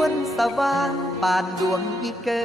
วนสว่างปานดวงอีเกิ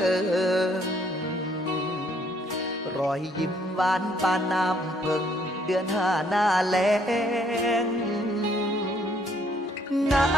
งรอยยิ้มหวานปานน้ำเพิงเดือนห้าหน้าแลงงา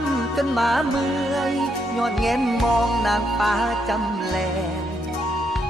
มจนหมาเมื่อยย้อนเง้นมองนางฟ้าจำแลง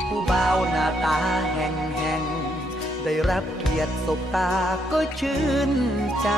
ผู้บ่าวหน้าตาแห่งแห่งได้รับเกียรติสบตาก็ชื่นใจ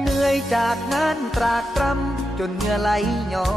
เหนื่อยจากงานตรากตรำ จนเหงื่อไหลย้อ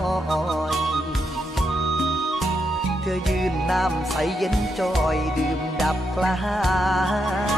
ยเธอยืนน้ำใสเย็นจอยดื่มดับกลา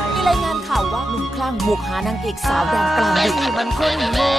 ยมีรายงานข่าวว่าหนุ่มคลั่งบุกหานางเอกสาวดังกลางดึกอ้มันคนโง่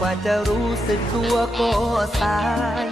กว่าจะรู้สึกตัวก็สาย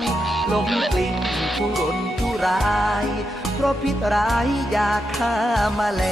ลมกลิ่นทุรนทุราย เพราะพิษร้ายอยากฆ่ามาแมล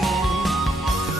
ง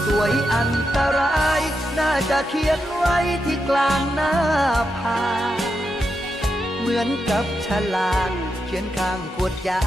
สวยอันตราย น่าจะเขียนไว้ที่กลางหน้าผาเหมือนกับฉลากเขียนข้างขวดยา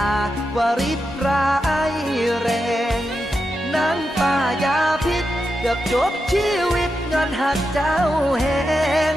ว่าริดร้ายแรงนางป้ายาพิษเกือบจบชีวิตเงินหักเจ้าแหง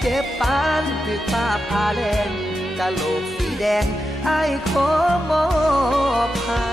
เจ็บปานถึกป้าพาแดงกะโหลกสีแดงไอ้ขอมอบให้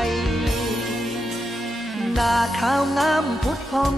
นาขาวงามพุทธพอง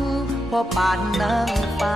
พอป่านนางฟ้า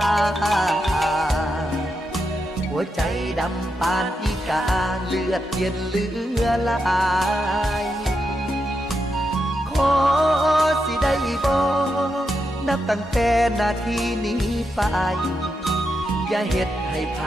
หัวใจดำปานอีกาเลือดเย็นเลือหลายขอสิได้บอกนับตั้งแต่นาทีนี้ไป อย่าเฮ็ดให้ไผ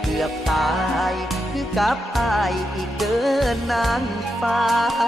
เกือบตาย คือกับอายอีกเดินนางฟ้า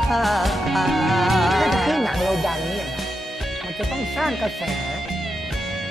ถ้าจะให้หนังเราดังเนี่ย จะต้องสร้างกระแส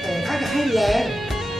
แต่ถ้าจะให้แรง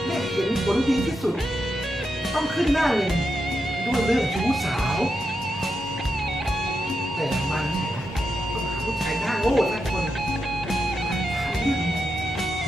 และเห็นผลดีที่สุด ต้องขึ้นหน้าเลยด้วยเรื่องชู้สาว แต่มันเนี่ยต้องหาผู้ชายหน้าโง่สักคนมาทำเรื่องนี้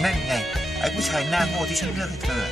นั่นไง ไอ้ผู้ชายหน้าโง่ที่ฉันเลือกให้เธอ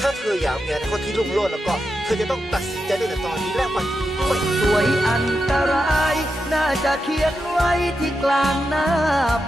ถ้าเธออยากมีอนาคตที่รุ่งโรจน์แล้วก็ เธอจะต้องตัดสินใจด้วยแต่ตอนนี้และวันนี้ด้วยสวยอันตราย น่าจะเขียนไว้ที่กลางหน้า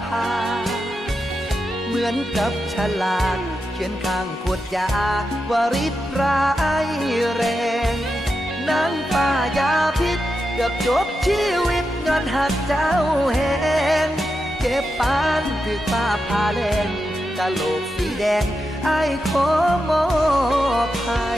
ผาเหมื อนกับฉลากเขียนข้างขวดยาวาริดร้ายแรงนางป้ายาพิษเกือบจบชีวิตเงินหักเจ้าแหงเจ็บปานถึกป้าพาแดงกะโหลกสีแดงไอ้ขอมอบให้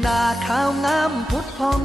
หน้าขาวงามพุทธพอง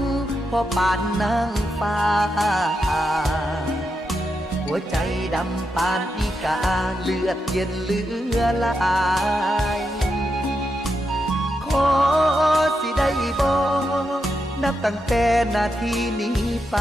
พอปานนางฟ้า หัวใจดำปานอีกาเลือดเย็นเหลือหลายขอสิได้บอกนับตั้งแต่นาทีนี้ไป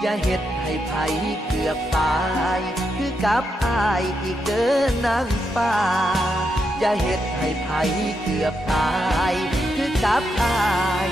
อย่าเฮ็ดให้ไผเกือบตาย คือกับอายอีกเดินนางฟ้า อย่าเฮ็ดให้ไผเกือบตาย คือกับอาย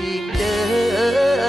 อีกเดิ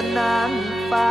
นนางฟ้า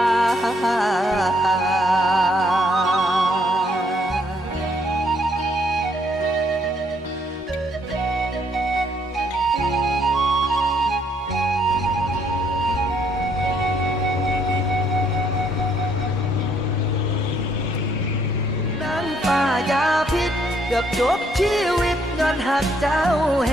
กือบจบชีวิตเงินหักเจ้าแห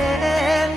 ง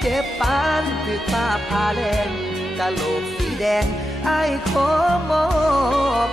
เจ็บปานคือป้าพาแรงกะโหลกสีแดงไอ้ขอมอบ